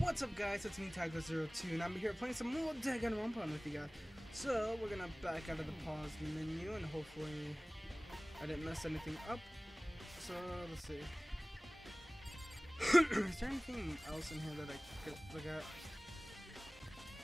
What's up guys, it's me Tagless02 and I'm here playing some more Danganronpa with you guys. So, we're gonna back out of the pause menu and hopefully I didn't mess anything up. So, let's see. Is there anything else in here that I could look at?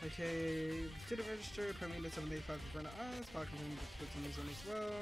Okay, student register, to 785 for front of us, puts in the zone as well.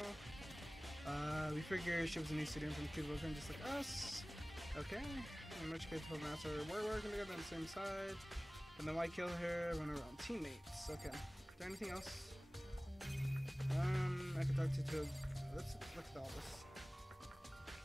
Uh, we figure she was a new student from Cuba, just like us. Okay. In which case, the master we're working together on the same side. And then why kill her when we're on teammates? Okay. Is there anything else? Um, I can talk to two. Let's look at all this.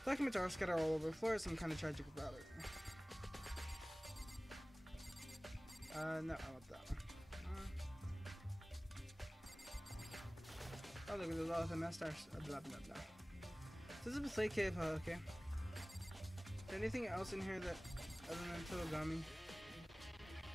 Documents are scattered all over the floor. Some kind of tragic about it. Uh, no, I want that one. Uh, oh, look at the all the masters. Blah blah blah. This is a play cave. Uh, anything else in here that other than Togami?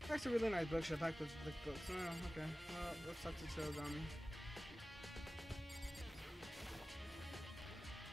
That's a really nice bookshop packed with like books. Oh, okay. Well, let's talk to Togami.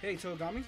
Hey, Togami.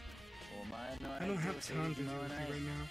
I don't have time to deal with you right now.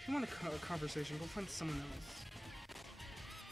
If you want a, a conversation, go find someone else.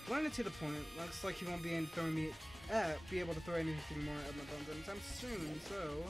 Blended to the point. Looks like you won't be throwing me, uh, be able to throw anything more at my bones anytime soon. So,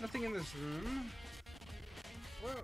nothing in this room. Whoa.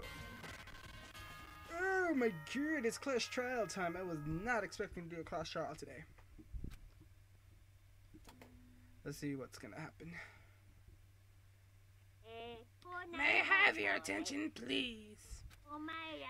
Oh my god, it's class trial time. I was not expecting to do a class trial today. Let's see what's gonna happen. May I have your attention, please?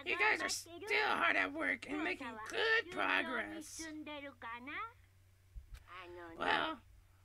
You guys are still hard at work and making good progress. Well,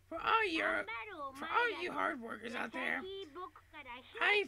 for all your for all you hard workers out there, I've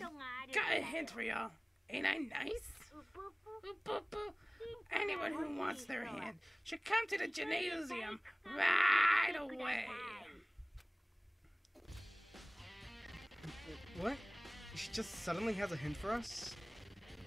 got a hint for y'all. Ain't I nice? Anyone who wants their hand should come to the gymnasium right away. What? She just suddenly has a hint for us?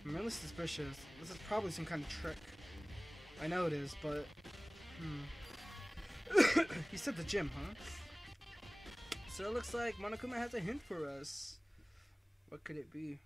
I'm really suspicious. This is probably some kind of trick. I know it is, but... Hmm. you said the gym, huh? So it looks like Monokuma has a hint for us. What could it be?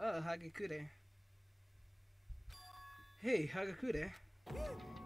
Oh, Hagakure. Hey, Hagakure.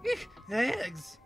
Eek, eggs!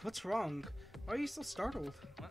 What's wrong? Why are you so startled? What?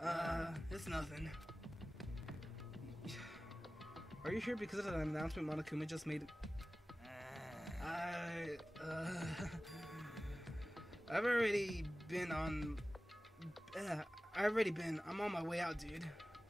Uh, it's nothing. Are you here because of the announcement Monokuma just made? I, uh, I've already been on, uh, I've already been, I'm on my way out, dude.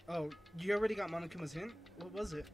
Oh, you already got Monokuma's hint? What was it?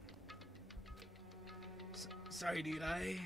Sorry, dude. I...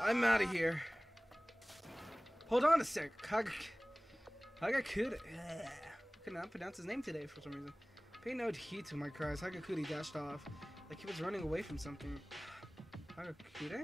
I'm out of here. Hold on a sec. Hag... Hagakure... I cannot pronounce his name today for some reason. Pay no heed to my cries. Hagakure dashed off. Like he was running away from something. Hagakure?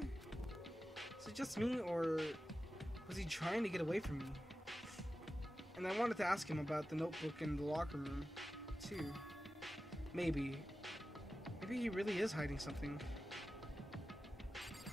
Is it just me, or was he trying to get away from me? And I wanted to ask him about the notebook in the locker room, too. Maybe. Maybe he really is hiding something.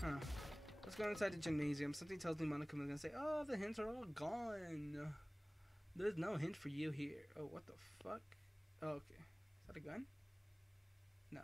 Huh. Let's go inside the gymnasium. Something tells me Monica is gonna say, Oh, the hints are all gone. There's no hint for you here. Oh, what the fuck? Oh, okay. Is that a gun? No.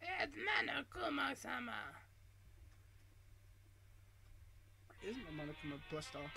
It's Monokuma-sama. Isn't Monokuma blessed off?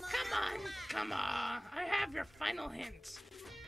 Come on, come on. I have your final hint.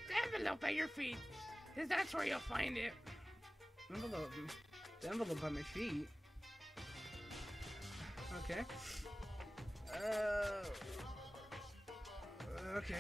The envelope at your feet. That's where you'll find it. Envelope? The envelope by my feet? Okay. Uh. Okay.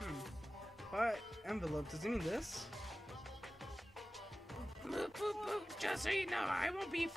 Hmm. What envelope? Does it mean this? Boop, boop, boop. Just so you know, I won't be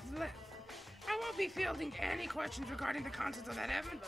I won't be fielding any questions regarding the contents of that envelope.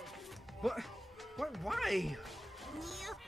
What? What? Why?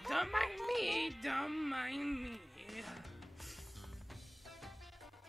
Don't mind me. Don't mind me.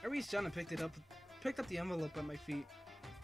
I reached down and picked it up picked up the envelope at my feet,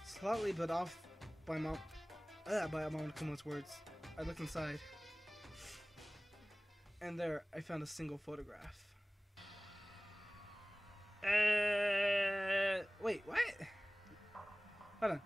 slightly but off by mom, uh, by words. I looked inside, and there I found a single photograph. Uh, wait, what? Hold on.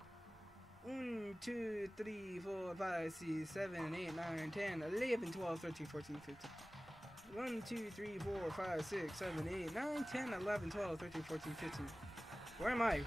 1, 2, 3, 4, 5, 6, 7, 8, 9, 10, 11, 12, 13, 14, 15. 1, 2, 3, 4, 5, 6, 7, 8, 9, 10, 11, 12, 13, 14, 15. Where am I?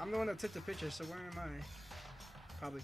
I'm the one that took the picture, so where am I? Probably.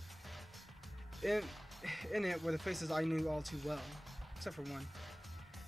In, in it were the faces I knew all too well. Except for one.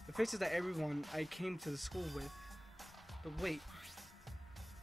The faces that everyone I came to the school with. But wait.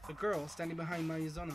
The girl standing behind Maizono.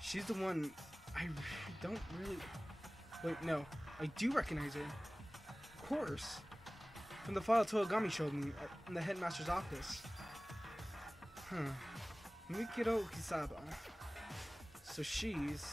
She's the one I don't really... Wait, no. I do recognize her. Of course. From the file Togami showed me uh, in the headmaster's office. Huh. Mukuro Ikusaba. So she's...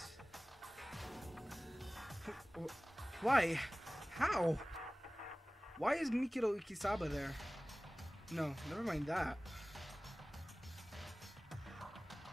Why? How? Why is Mukuro Ikusaba there? No, never mind that.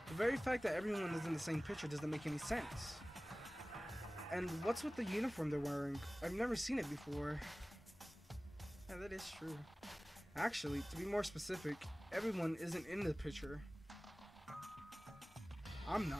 The very fact that everyone is in the same picture doesn't make any sense. And what's with the uniform they're wearing? I've never seen it before. Yeah, that is true. Actually, to be more specific, everyone isn't in the picture. I'm not.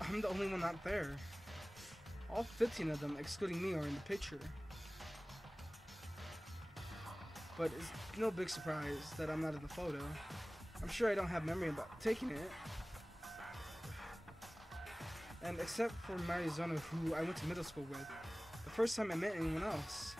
I'm the only one not there. All 15 of them, excluding me, are in the picture. But it's no big surprise that I'm not in the photo. I'm sure I don't have memory about taking it. And except for Maizono, who I went to middle school with, the first time I met anyone else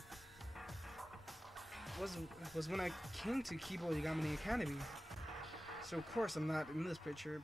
was was when I came to Kibo Yagamani Academy. So of course I'm not in this picture.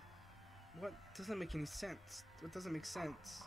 What doesn't make any sense? What doesn't make sense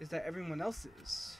is that everyone else is.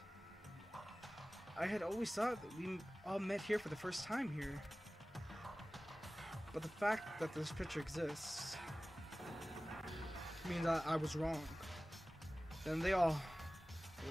I had always thought that we all met here for the first time here. But the fact that this picture exists means I, I was wrong. Then they all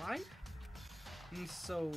lied? And so,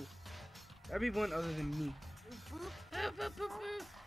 everyone other than me.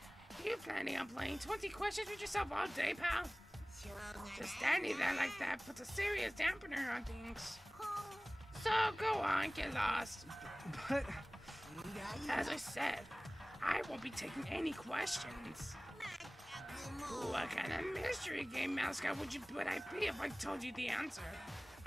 You planning on playing 20 questions with yourself all day, pal? Just standing there like that puts a serious dampener on things. So go on, get lost. But, as I said, I won't be taking any questions. What kind of mystery game mascot would you would I be if I told you the answer?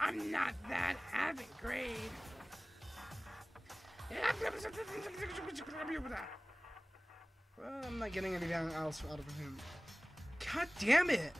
I'm not that avid grade. Well, I'm not getting anything else out of him. God damn it!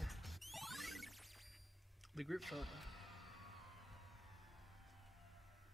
The group photo.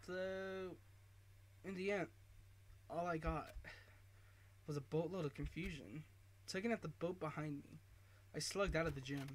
So, in the end, all I got was a boatload of confusion. Tugging at the boat behind me, I slugged out of the gym.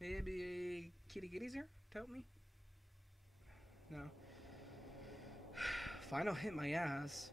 Maybe Kirigiri's here to help me? No. Final hit my ass.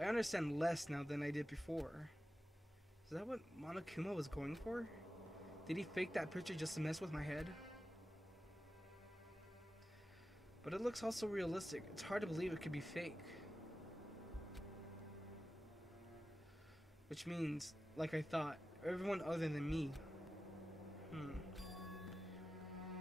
I understand less now than I did before. Is that what Monokuma was going for? Did he fake that picture just to mess with my head? But it looks also realistic. It's hard to believe it could be fake. Which means, like I thought, everyone other than me. Hmm.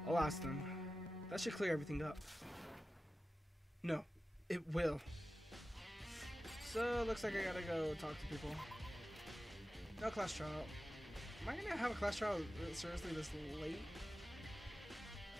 I'll ask them. That should clear everything up. No, it will. So, looks like I gotta go talk to people. No class trial. Am I gonna have a class trial seriously this late?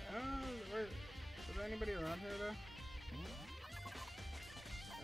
Uh, where, is there anybody around here though?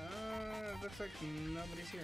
Uh, looks like nobody's here.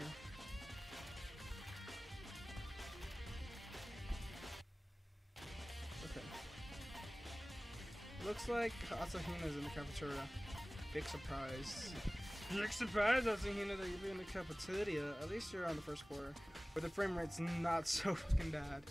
Okay. Looks like Asahina's in the cafeteria. Big surprise. Big surprise, Asahina, that you'll be in the cafeteria. At least you're on the first floor, where the frame rate's not so fucking bad.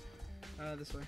Uh, this way.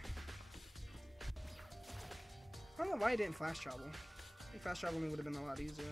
I don't know why I didn't flash travel. I think fast traveling would have been a lot easier.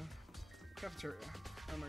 Cafeteria. Where am I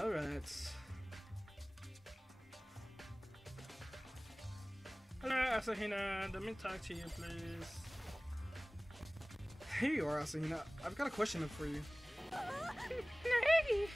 going? Alright. Hello, Asahina. Let me talk to you, please. Here you are, Asahina. I've got a question for you. Uh, hey!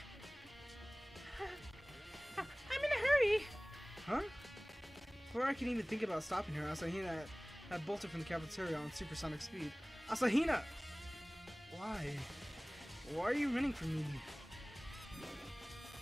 I'm in a hurry. Huh? Before I can even think about stopping her, Asahina had bolted from the cafeteria on supersonic speed. Asahina! Why? Why are you running from me?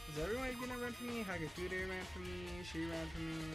Is everyone gonna run from me? Hagakure ran from me, she ran from me.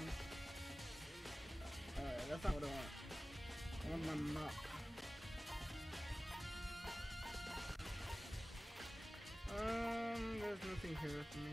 Alright, that's not what I want. I want my mop. Nothing here for me.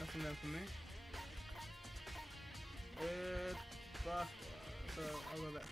Nothing there for me. Uh, fuck. So I'll go there.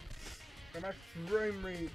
For my frame rate.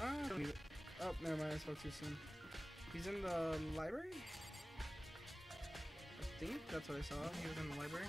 Ah, I don't need it. Oh, never mind. I spoke too soon. He's in the library? I think that's what I saw. He was in the library.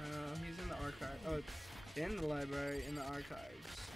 Uh, he's in the archive. Oh, it's in the library, in the archives.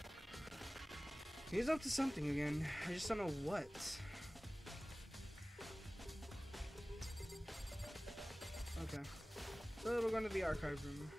He's up to something again. I just don't know what. Okay. So we're going to the archive room.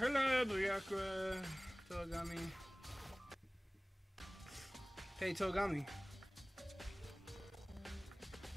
Hello, Byakuya. Togami. Hey, Togami.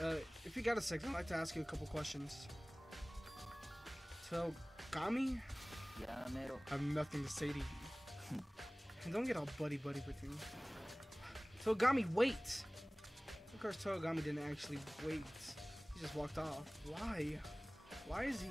Uh, if you got a second, I'd like to ask you a couple questions. Togami? I have nothing to say to you. and don't get all buddy buddy with me. Togami, wait! Of course, Togami didn't actually wait. He just walked off. Why? Why is he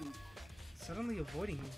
suddenly avoiding me?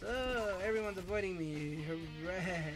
So, everyone's avoiding me. Hooray!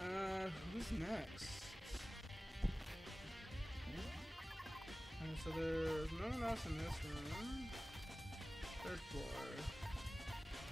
Uh, who's next? So there's no one else in this room. Third floor.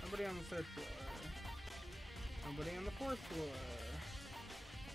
Nobody on the third floor. Nobody on the fourth floor.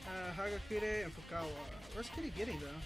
Uh, Hagakure and Fukawa. Where's Kirigiri though?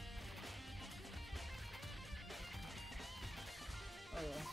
Oh well.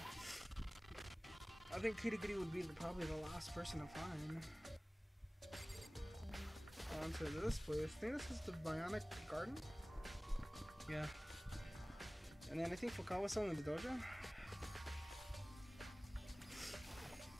I think Kirigiri would be the, probably the last person to find. On to this place. I think this is the Bionic Garden? Yeah. And then I think Fukawa's still in the dojo.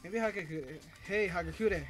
Maybe Hagakure. Hey, Hagakure.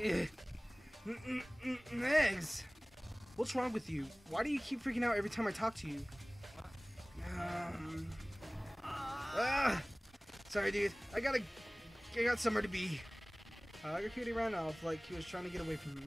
Eh. Mm, mm, mm, Eggs! What's wrong with you? Why do you keep freaking out every time I talk to you? Um. Ah! Sorry, dude. I gotta. I got somewhere to be. Hagakure ran off like he was trying to get away from me.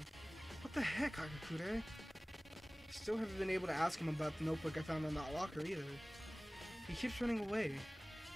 What the heck, Hagakure? Still haven't been able to ask him about the notebook I found in that locker either. He keeps running away.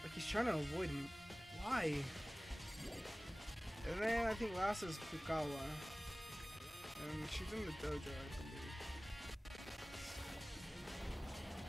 Like he's trying to avoid me. Why? And then I think last is Fukawa. And she's in the dojo, I believe.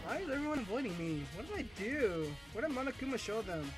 Why is everyone avoiding me? What did I do? What did Monokuma show them?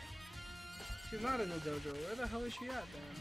She's not in the dojo. Where the hell is she at then?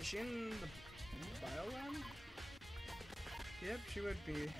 Is she in the bio biolab? Yep, she would be.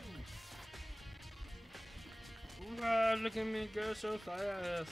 Wow, look at me go so fast.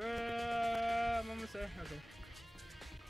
I'm almost there. Okay.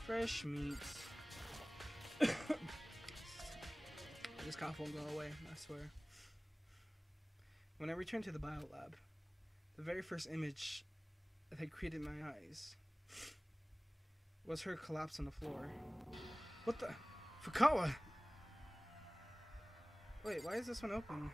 Fresh meats. this cough won't go away, I swear. When I returned to the biolab, the very first image that had created my eyes was her collapse on the floor. What the? Fukawa! Wait, why is this one open?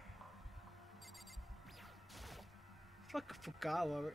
Fuck Fukawa.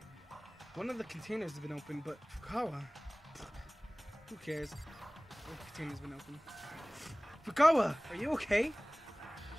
One of the containers has been opened, but Fukawa. Who cares? The container's been opened. Fukawa, are you okay?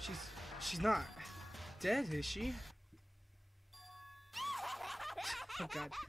She's she's not dead, is she? Oh god.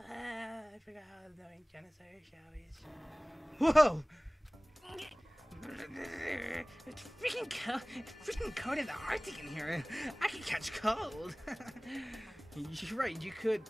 Uh, I forgot how annoying Genocide Show is. Whoa! It's freaking cold. It's freaking cold in the Arctic in here. I could catch cold. You're right, you could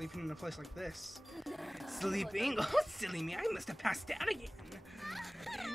sleeping in a place like this. Sleeping? Oh, silly me. I must have passed out again.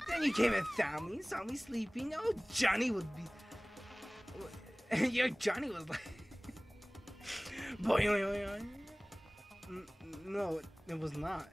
Then you came and found me, saw me sleeping. Oh, Johnny would be. Your Johnny was like. Boy, boy, boy, boy. No, it was not.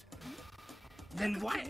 Then what?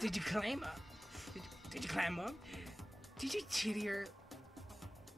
Did you claim? Did, you climb up? Did you cheat her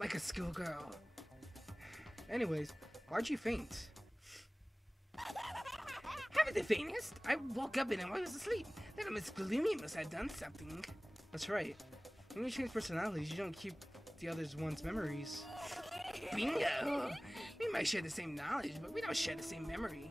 like a schoolgirl? Anyways, why'd you faint? Haven't the faintest? I woke up in and I was asleep. Then Miss Gloomy must have done something. That's right. When you change personalities, you don't keep the other's one's memories. Bingo! We might share the same knowledge, but we don't share the same memory.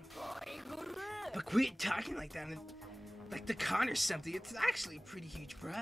But quit talking like that. Like the con or something. It's actually a pretty huge bro.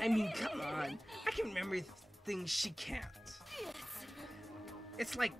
I mean, come on. I can remember th- things she can't. It's like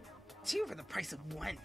two for the price of one.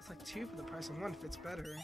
It's like two for the price of one fits better.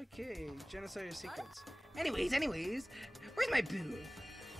Okay, genocide secrets. Anyways, anyways, where's my boo?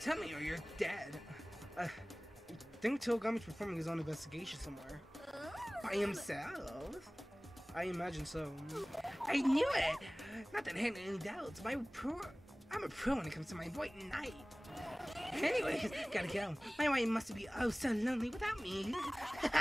Tell me or you're dead. Uh, I think Togami's performing his own investigation somewhere. By himself? I imagine so. I knew it! Not that I had any doubts. My pro I'm a pro when it comes to my white knight. Anyways, gotta go. My wife must be oh so lonely without me.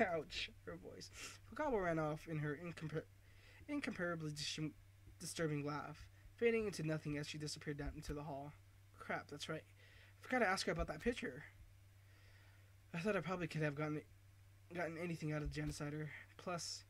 Ouch, her voice. Fukawa ran off in her incompar- incomparably dis- disturbing laugh, fading into nothing as she disappeared down into the hall. Crap, that's right. I forgot to ask her about that picture. I thought I probably could have gotten gotten anything out of the genocider. Plus,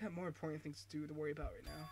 I got more important things to do to worry about right now.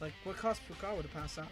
Like, what caused Fukawa to pass out?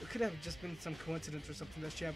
It could have just been some coincidence or something that she had,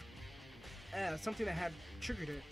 uh, something that had triggered it.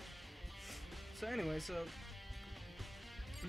So anyway, so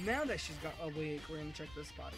now that she's got awake, we're gonna check this body.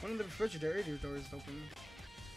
One of the refrigerator doors is open.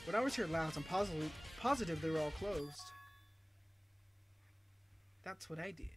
When I was here last, I'm positive positive they were all closed. That's what I did.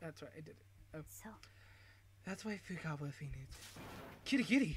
That's right, I did it. Oh. So. That's why Fukawa fainted. Kirigiri!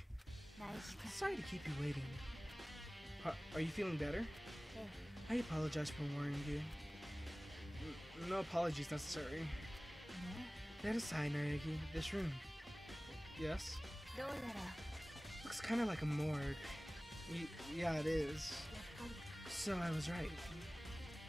Sorry to keep you waiting. Are you feeling better? Yeah. I apologize for worrying you. No apologies necessary. Yeah. That aside, Naegi, this room. Yes? Looks kind of like a morgue. Y yeah, it is. So I was right.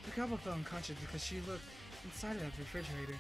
Fukawa fell unconscious because she looked inside of that refrigerator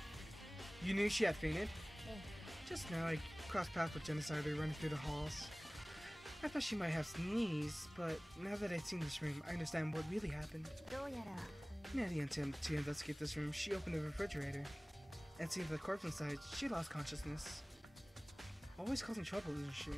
you knew she had fainted? Yeah. Just now I crossed paths with Genocider running through the halls. I thought she might have sneezed, but now that I've seen this room, I understand what really happened. Natty attempted to investigate this room. She opened the refrigerator and seeing the corpse inside, she lost consciousness. Always causing trouble, isn't she?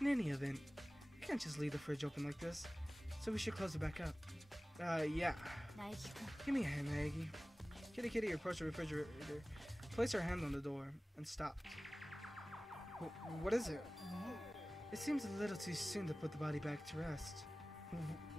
In any event, we can't just leave the fridge open like this, so we should close it back up. Uh, yeah. Give me a hand, Maggie. Kirigiri approached the refrigerator, placed her hand on the door, and stopped. What is it? It seems a little too soon to put the body back to rest.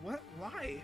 What? Why?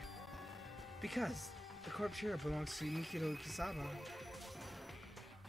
Because the corpse here belongs to Mukuro Ikusaba.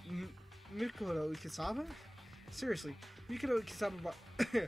M Mikuro Seriously, Mukuro Ikusaba bo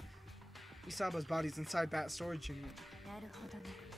Isaba's body's inside Bat storage unit.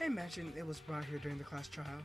I imagine it was brought here during the class trial,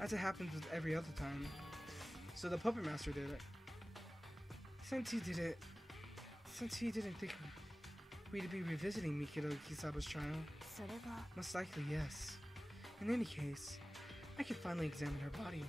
as it happens with every other time. So the puppet master did it. Since he did it, since he didn't think we'd be revisiting Mukuro Ikusaba's trial, most likely yes. In any case, I could finally examine her body.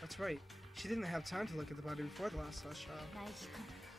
That's right, she didn't have time to look at the body before the last lost trial.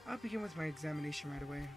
I'll begin with my examination right away.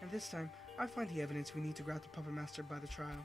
And this time, I find the evidence we need to grab the puppet master by the trial.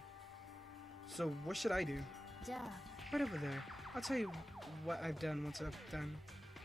So what should I do? Right over there, I'll tell you what I've done once I've done.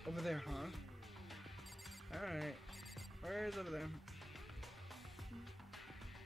Over there, huh? Alright. Where is over there?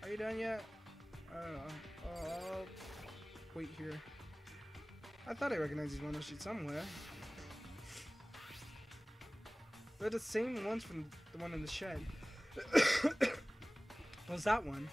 Are you done yet? Oh, I'll wait here. I thought I recognized these window sheets somewhere. They're the same ones from the one in the shed. was that one?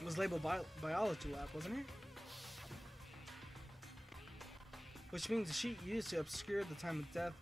It was labeled bio- biology lab, wasn't it? Which means the sheet used to obscure the time of death.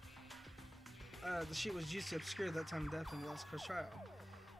Uh, the sheet was used to obscure that time of death in the last trial.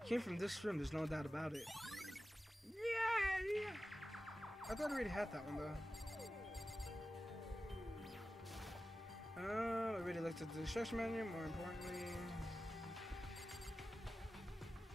Came from this room. There's no doubt about it. Yeah, yeah. I thought I already had that one though. Uh, I already looked at the instruction manual. More importantly,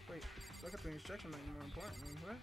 wait, look at the instruction manual. More importantly, what?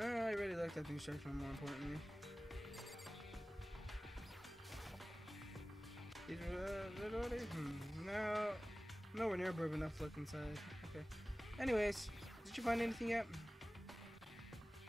I already looked at the instruction manual. More importantly. These uh, hmm, no, nowhere near brave enough look inside. Okay. Anyways, did you find anything yet?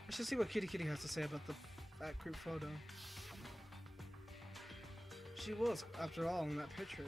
I should see what Kirigiri has to say about the that group photo. She was, after all, in that picture.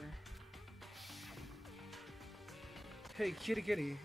Hey, Kirigiri.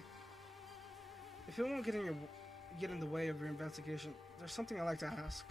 If it won't get in your get in the way of your investigation, there's something I'd like to ask.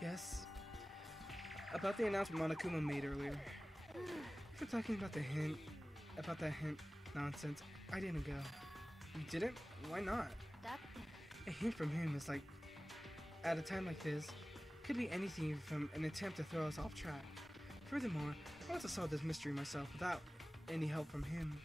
Yes? About the announcement Monokuma made earlier. If you're talking about the hint, about that hint nonsense, I didn't go. You didn't? Why not? A hint from him is like, at a time like this, could be anything from an attempt to throw us off track. Furthermore, I want to solve this mystery myself without any help from him.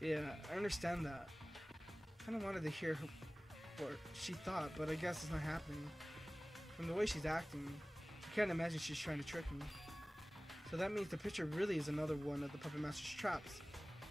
Yeah, I understand that. Kind of wanted to hear what she thought, but I guess it's not happening. From the way she's acting, I can't imagine she's trying to trick me. So that means the picture really is another one of the Puppet Master's traps,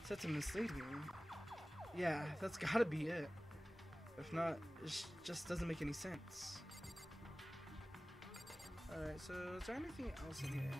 set to mislead me. Yeah, that's gotta be it. If not, it just doesn't make any sense. Alright, so is there anything else in here?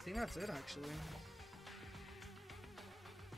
I think that's it, actually.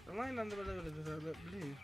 The line on the blue.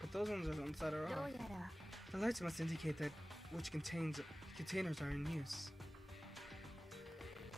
But those ones on the are off. The lights must indicate that which contains containers are in use.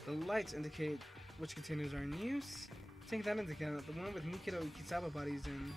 The lights indicate which containers are in use. Take that into account. The one with Mukuro Ikusaba bodies in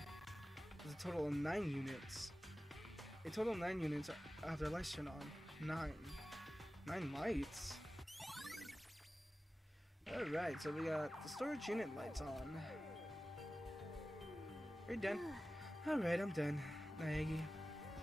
is a total of nine units. A total of nine units have their lights turned on. Nine. Nine lights? Alright, so we got the storage unit lights on. Are you done? Alright, I'm done. Naegi.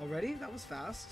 Already? That was fast.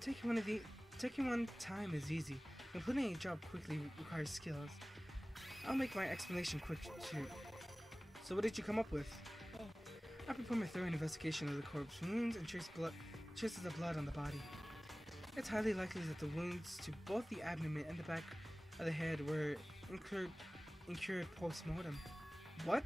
Taking one of the taking one time is easy. Completing a job quickly requires skills. I'll make my explanation quick too. So what did you come up with? Oh. I performed a thorough investigation of the corpse wounds and trace blood, traces of blood on the body. It's highly likely that the wounds to both the abdomen and the back of the head were incurred, incurred post-mortem. What?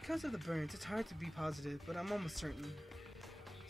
Because of the burns, it's hard to be positive, but I'm almost certain.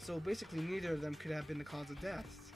So basically, neither of them could have been the cause of death.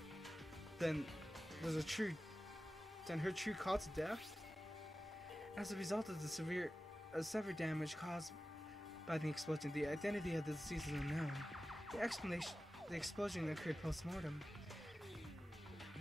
Then, there's a true. Then her true cause of death? As a result of the severe, uh, severe damage caused by the explosion, the identity of the deceased is unknown. The explanation, the explosion occurred post-mortem.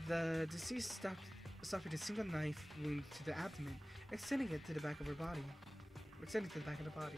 The deceased stopped, suffered a single knife wound to the abdomen, extending it to the back of her body. Extending to the back of the body.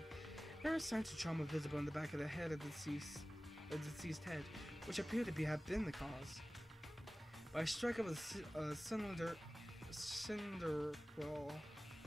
There are signs of trauma visible in the back of the head of the deceased, the deceased head, which appear to be have been the cause. By a strike of a, a cylinder,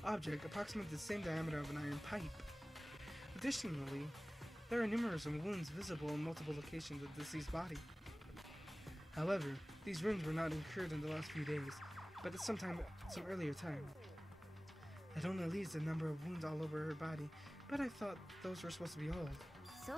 object approximately the same diameter of an iron pipe. Additionally, there are numerous wounds visible in multiple locations of the deceased body. However, these wounds were not incurred in the last few days, but it's sometime, some earlier time. It only leaves a number of wounds all over her body, but I thought those were supposed to be old. So,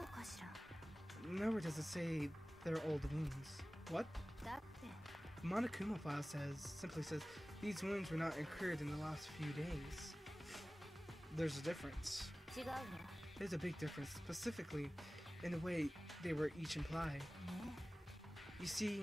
Nowhere does it say they're old wounds. What? The Monokuma file says, simply says, these wounds were not incurred in the last few days. There's a difference. There's a big difference, specifically in the way they were each implied. You see,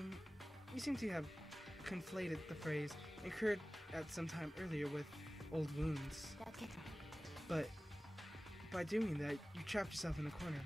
you seem to have conflated the phrase incurred at some time earlier with old wounds. But by doing that, you trapped yourself in a corner.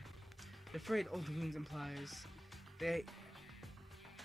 The phrase old wounds implies they.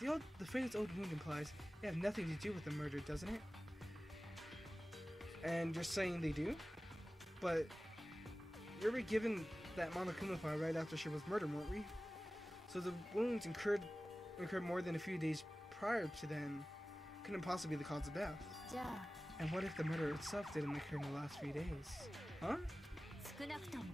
The, old, the phrase old wound implies they have nothing to do with the murder, doesn't it? And you're saying they do? But we were given that Monokuma fire right after she was murdered, weren't we? So the wounds incurred occurred more than a few days prior to then couldn't possibly be the cause of death. Yeah. And what if the murder itself didn't occur in the last few days? Huh?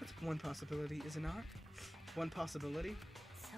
That's one possibility, is it not? One possibility? So.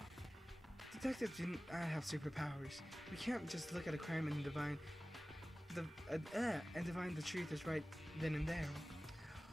Detectives do not have superpowers. We can't just look at a crime and divine the uh, uh, and divine the truth is right then and there.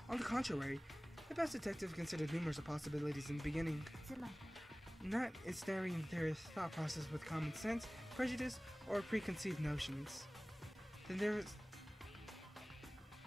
On the contrary, the best detective considered numerous possibilities in the beginning. Not staring their thought process with common sense prejudice, or preconceived notions. Then there's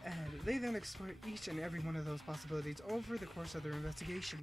and they then explore each and every one of those possibilities over the course of their investigation.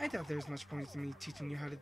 I doubt there's much point in me teaching you how to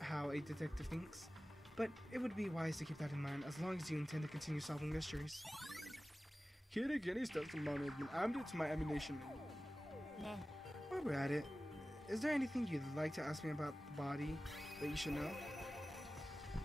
how a detective thinks, but it would be wise to keep that in mind as long as you intend to continue solving mysteries. Kirigiri's testimony has been added to my ammunition. ね While we're at it, is there anything you'd like to ask me about the body that you should know?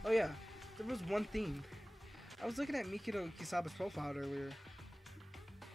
Oh yeah, there was one thing. I was looking at Mukuro Ikusaba's profile earlier,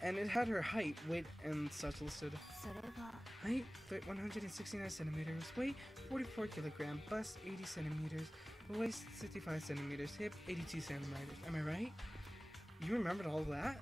and it had her height, weight, and such listed. Height 169 centimeters, weight 44 kilogram, bust 80 centimeters, waist 65 centimeters, hip 82 centimeters. Am I right? You remembered all that?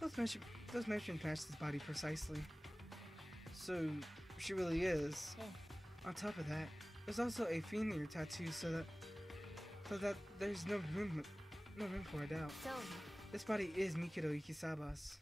Those, measure those measurements match his body precisely. So, she really is. On top of that, there's also a fiend tattoo so that so that there's no room, no room for a doubt. This body is Mukuro Ikusaba's.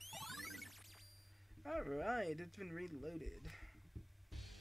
Alright, it's been reloaded.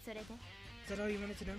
Is that all you wanted to know?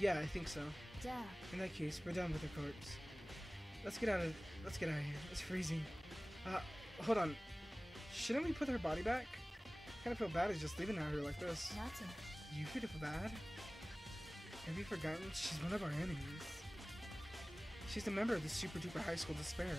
Yeah, I think so. In that case, we're done with the corpse. Let's get out of let's get out of here. It's freezing. Uh, hold on. Shouldn't we put her body back? I kinda feel bad as just leaving her like this. Nothing. You feel bad? Have you forgotten? She's one of our enemies. She's a member of the super duper high school despair.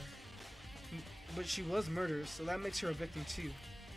M- But she was murdered, so that makes her a victim too.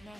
ね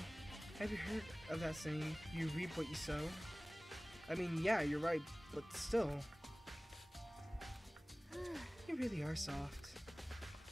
Have you heard of that saying, you reap what you sow? I mean, yeah, you're right, but still. You really are soft.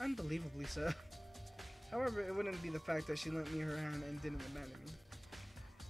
Unbelievably so. However, it wouldn't be the fact that she lent me her hand and didn't abandon me.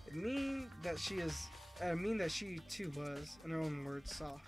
It mean that she is. I mean that she too was, in her own words, soft.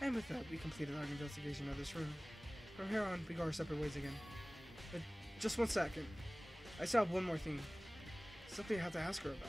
And with that, we completed our investigation of this room. From here on, we go our separate ways again. But just one second. I still have one more thing. Something I have to ask her about.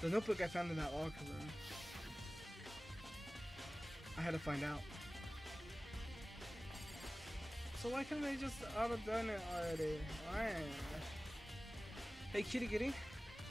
The notebook I found in that locker room. I had to find out. So why can't they just have done it already? Why? Hey, Kirigiri.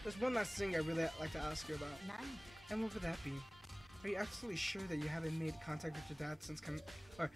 There's one last thing I really like to ask you about. None. And what would that be? Are you absolutely sure that you haven't made contact with your dad since coming? Or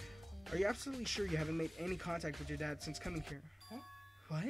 are you absolutely sure you haven't made any contact with your dad since coming here? Huh? What?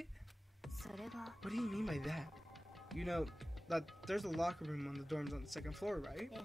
What do you mean by that? You know that there's a locker room on the dorms on the second floor, right? Yeah.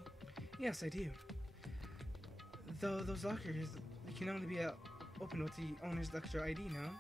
Yes, I do. Though those lockers can only be uh, opened with the owner's lecture ID, no?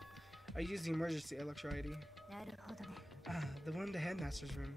I use the emergency lecture ID. Ah, the one in the headmaster's room.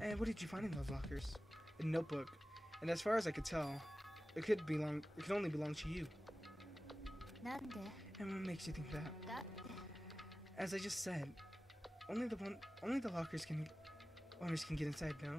And eh, what did you find in those lockers? A notebook. And as far as I could tell, it could belong. It could only belong to you. And what makes you think that? As I just said, only the one, only the lockers can owners can get inside now.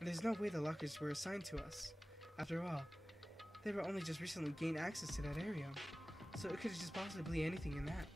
And there's no way the lockers were assigned to us. After all, they were only just recently gained access to that area, so it could just possibly anything in that.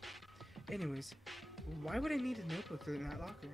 Anyways, why would I need a notebook in that locker?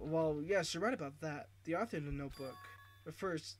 Well, yes, you're right about that. The author of the notebook refers,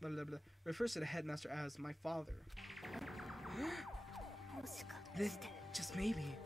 blah, blah, blah, refers to the headmaster as my father. this, just maybe.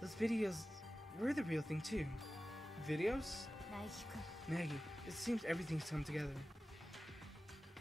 Those videos were the real thing too. Videos? Maggie, it seems everything's come together.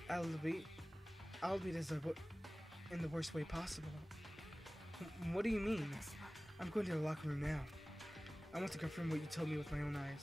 Albeit, albeit is in the worst way possible. What do you mean? I'm going to the locker room now. I want to confirm what you told me with my own eyes.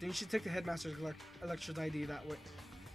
Then you should take the headmaster's electric ID that way.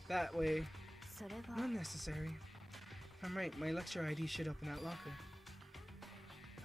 That way. Not necessary. I'm right, my lecture ID should open that locker.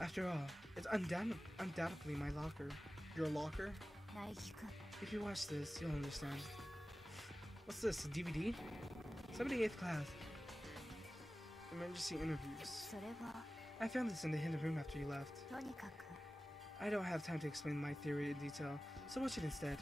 After all, it's undoubt undoubtedly my locker. Your locker? If you watch this, you'll understand. What's this, a DVD? 78th class. Emergency interviews. I found this in the hidden room after you left. I don't have time to explain my theory in detail, so watch it instead.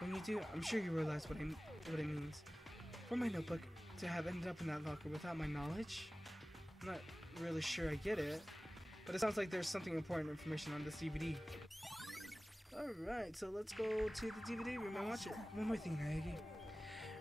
When you do, I'm sure you realize what, I, what it means. For my notebook to have ended up in that locker without my knowledge, I'm not really sure I get it, but it sounds like there's something important information on this DVD. Alright, so let's go to the DVD room and watch it. One more thing, Naegi.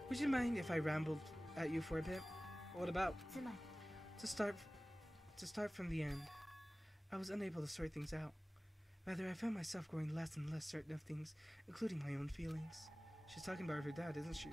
Would you mind if I rambled at you for a bit? What about? To start to start from the end, I was unable to sort things out. Rather, I found myself growing less and less certain of things, including my own feelings. She's talking about her dad, isn't she?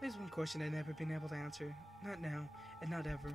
There's one question I've never been able to answer. Not now, and not ever.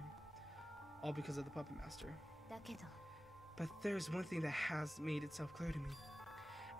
All because of the puppet master. But there's one thing that has made itself clear to me.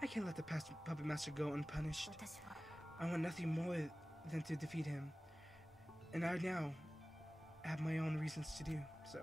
I can't let the past puppet master go unpunished. I want nothing more than to defeat him. And I now have my own reasons to do so.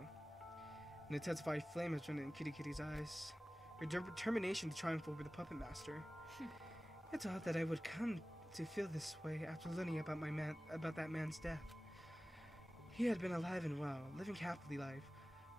An intensified flame has run in Kirigiri's eyes. Her de- determination to triumph over the puppet master. it's odd that I would come to feel this way after learning about my man about that man's death. He had been alive and well, living happily life.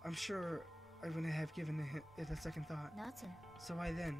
I'm sure I wouldn't have given it a second thought. なぜ So why then?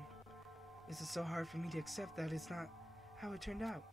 Is it so hard for me to accept that it's not how it turned out?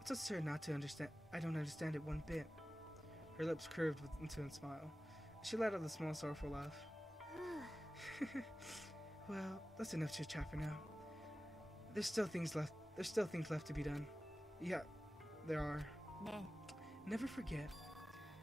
It's absurd not to understand. I don't understand it one bit. Her lips curved with, into a smile. She let out a small sorrowful laugh. well, that's enough to chat for now. There's still things left. There's still things left to be done. Yeah, there are. No. Never forget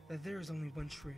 that there is only one truth,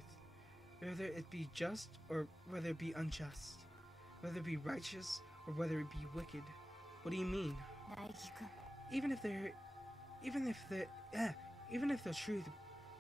whether it be just or whether it be unjust, whether it be righteous or whether it be wicked. What do you mean? Even if there, even if the, yeah, even if the truth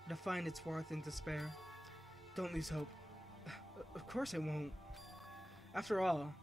defined its worth in despair. Don't lose hope. Of course I won't. After all,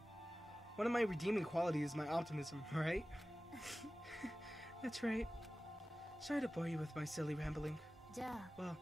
one of my redeeming qualities is my optimism, right? That's right. Sorry to bore you with my silly rambling. Yeah. Well,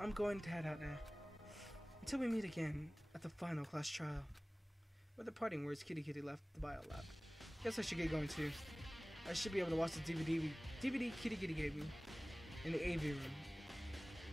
I'm going to head out now. Until we meet again at the final class trial. With the parting words, Kirigiri left the bio lab. Guess I should get going too. I should be able to watch the DVD we, DVD Kirigiri gave me in the AV room.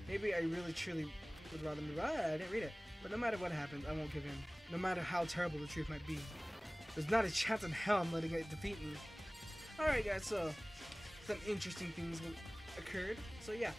Maybe I really truly would rather me. Ah, I didn't read it. But no matter what happens, I won't give in. No matter how terrible the truth might be. There's not a chance in hell I'm letting it defeat me. Alright guys, so some interesting things occurred. So yeah.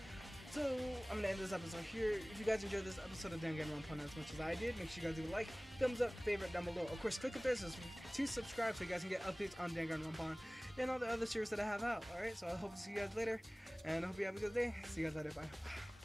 So I'm gonna end this episode here. If you guys enjoyed this episode of Danganronpa as much as I did, make sure you guys do a like, thumbs up, favorite down below. Of course, click the bell to subscribe so you guys can get updates on Danganronpa and all the other series that I have out. Alright, so I hope to see you guys later, and I hope you have a good day. See you guys later. Bye.